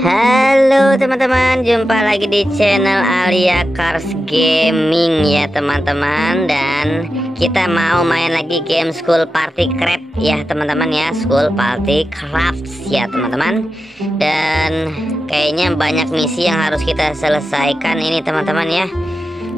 Halo teman-teman, jumpa lagi di channel Alia Cars Gaming ya teman-teman. Dan kita mau main lagi game School Party Craft ya teman-teman ya. School Party Crafts ya teman-teman. Dan kayaknya banyak misi yang harus kita selesaikan ini teman-teman ya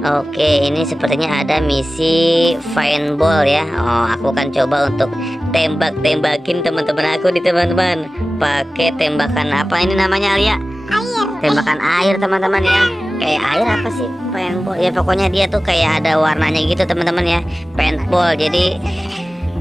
Oke, ini sepertinya ada misi find ball ya. Oh, aku akan coba untuk tembak-tembakin teman-teman aku di teman-teman. Pakai tembakan apa ini namanya Alia? Air. Tembakan air teman-teman ya. Kayak air apa sih? Paintball. Ya pokoknya dia tuh kayak ada warnanya gitu teman-teman ya. Paintball. Jadi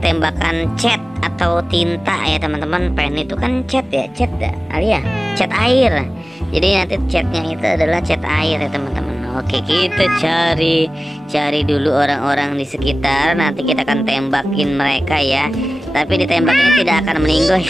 tembakan cat atau tinta ya teman-teman. Pen itu kan cat ya, cat ya, Alia. Cat air. Jadi nanti catnya itu adalah cat air ya teman-teman. Oke kita cari cari dulu orang-orang di sekitar. Nanti kita akan tembakin mereka ya. Tapi ditembak ini tidak akan meninggal.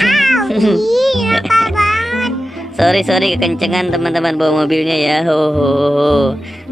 Banget. sorry sorry kekencengan teman-teman bawa mobilnya ya. Ho, ho, ho.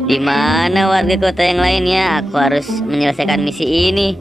di mana warga kota yang lainnya aku harus menyelesaikan misi ini.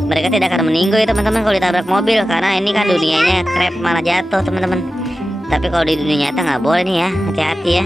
Mereka tidak akan meninggal ya teman-teman kalau ditabrak mobil. Karena ini kan dunianya krep malah jatuh teman-teman. Tapi kalau di dunia nyata nggak boleh nih ya. Hati-hati ya.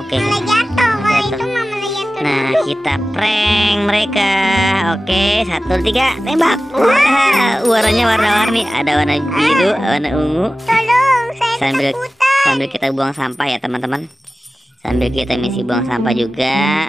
Oke. Malah Nah, kita prank mereka. Oke, satu tiga, tembak. Wah, warnanya warna-warni. Ada warna biru, warna ungu. Tolong, saya Sambil ketakutan. sambil kita buang sampah ya teman-teman. Sambil kita misi buang sampah juga.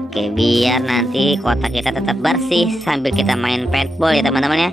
Oke, biar nanti kota kita tetap bersih sambil kita main paintball ya teman-teman ya.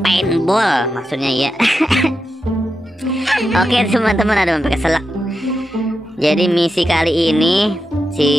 Paintball maksudnya ya. Oke teman-teman ada yang pakai selak. Jadi misi kali ini si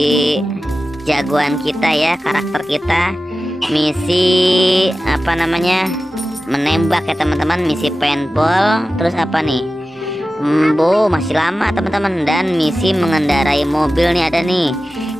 jagoan kita ya karakter kita. Misi apa namanya menembak ya teman-teman. Misi paintball. Terus apa nih? Hmm, bo masih lama teman-teman. Dan misi mengendarai mobil nih ada nih.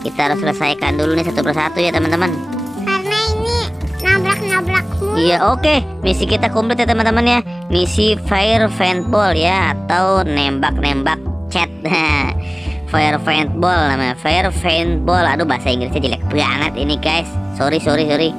Kita harus selesaikan dulu nih satu persatu ya teman-teman. Karena ini nabrak-nabrak. Iya oke. Misi kita komplit ya teman-teman ya. Misi fire paintball ya atau nembak-nembak cat fire paintball namanya fire paintball aduh bahasa Inggrisnya jelek banget ini guys sorry sorry sorry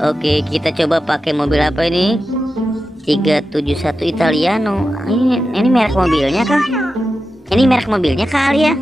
Oke kita coba pakai mobil apa ini 371 Italiano ini, ini merek mobilnya kah ini merek mobilnya kali ya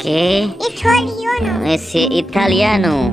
Oke Italiano. Messi Italiano.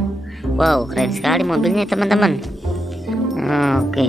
Wow, keren sekali mobilnya teman-teman. Oke.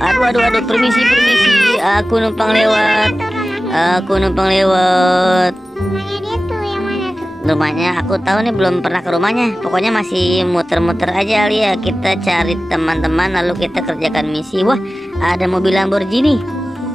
Aduh, aduh, aduh, permisi, permisi. Aku numpang lewat. Aku numpang lewat. Mana dia tuh? Yang mana tuh? Rumahnya aku tahu nih belum pernah ke rumahnya. Pokoknya masih muter-muter aja ya. Kita cari teman-teman lalu kita kerjakan misi. Wah, ada mobil Lamborghini.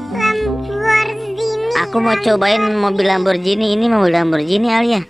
Lamborghini. Aku mau cobain mobil Lamborghini. Ini mobil Lamborghini Alia.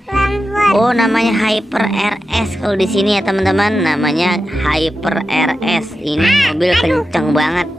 Oh, namanya Hyper RS kalau di sini ya teman-teman. Namanya Hyper RS. Ini mobil kenceng banget.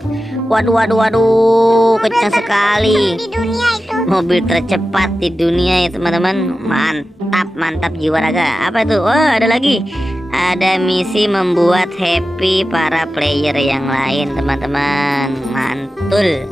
Waduh, waduh, waduh, kenceng sekali. Di dunia itu. Mobil tercepat di dunia ya teman-teman. Mantap, mantap jiwa raga. Apa itu? Oh, ada lagi. Ada misi membuat happy para player yang lain, teman-teman. Mantul.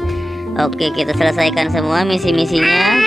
Oke, kita selesaikan semua misi-misinya.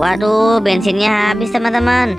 Waduh, bensinnya habis teman-teman.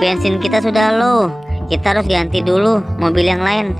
Bensin kita sudah low. Kita harus ganti dulu mobil yang lain.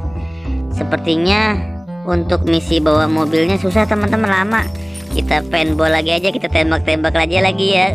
Sepertinya untuk misi bawa mobilnya susah teman-teman lama. Kita paintball lagi aja, kita tembak-tembak aja lagi ya.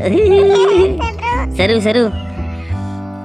Seru-seru.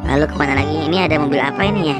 Lalu ke mana lagi? Ini ada mobil apa ini ya?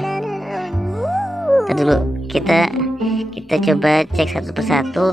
Tadi dulu kita kita coba cek satu persatu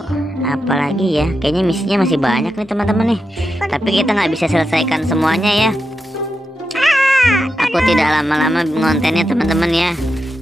apalagi ya kayaknya misinya masih banyak nih teman-teman nih tapi kita nggak bisa selesaikan semuanya ya aku tidak lama-lama ngontennya teman-teman ya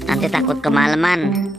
nanti takut kemalaman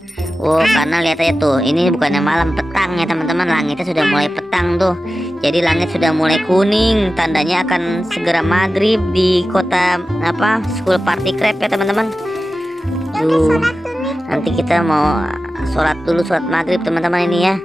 Oh karena lihat aja tuh ini bukannya malam petang ya teman-teman. Langitnya sudah mulai petang tuh. Jadi langit sudah mulai kuning tandanya akan segera maghrib di kota apa school party crab ya teman-teman. Nanti kita mau sholat dulu sholat maghrib teman-teman ini ya.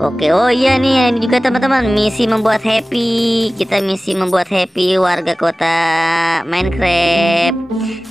Oke oh iya nih ini juga teman-teman misi membuat happy. Kita misi membuat happy warga kota Minecraft.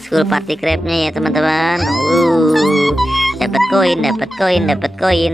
School party crabnya ya teman-teman. Uh dapat koin dapat koin dapat koin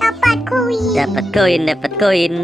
Dapat kuis. dapat koin dapat koin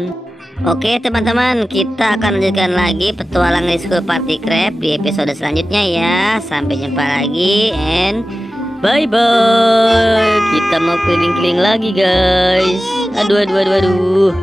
Oke teman-teman kita akan lanjutkan lagi petualangan di school party crab di episode selanjutnya ya sampai jumpa lagi and Bye bye. Kita mau keliling-keliling lagi guys. Aduh aduh aduh aduh.